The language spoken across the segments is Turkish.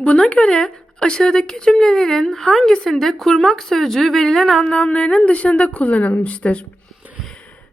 Buna göre aşağıdaki cümlelerin hangisinde kurmak sözcüğü verilen anlamlarının dışında kullanılmıştır?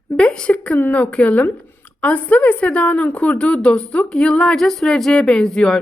B şıkkını okuyalım. Aslı ve Seda'nın kurduğu dostluk yıllarca süreceğe benziyor.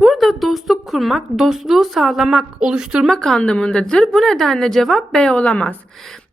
Burada dostluk kurmak, dostluğu sağlamak, oluşturmak anlamındadır. Bu nedenle cevap B olamaz.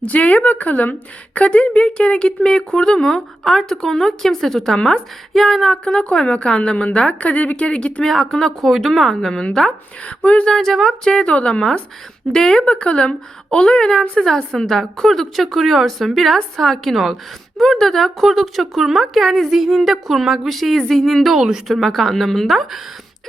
C'ye bakalım. Kadir bir kere gitmeyi kurdu mu artık onu kimse tutamaz. Yani aklına koymak anlamında. Kadir bir kere gitmeyi aklına koydu mu anlamında. Bu yüzden cevap C de olamaz. D'ye bakalım. Olay önemsiz aslında. Kurdukça kuruyorsun. Biraz sakin ol. Burada da kurdukça kurmak yani zihninde kurmak, bir şeyi zihninde oluşturmak anlamında.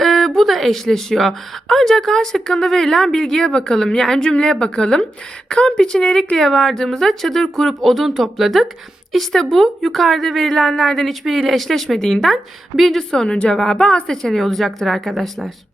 Ee, bu da eşleşiyor. Ancak A şıkkında verilen bilgiye bakalım. Yani cümleye bakalım. Kamp için Erikli'ye vardığımızda çadır kurup odun topladık. İşte bu yukarıda verilenlerden hiçbiriyle eşleşmediğinden birinci sorunun cevabı A seçeneği olacaktır arkadaşlar.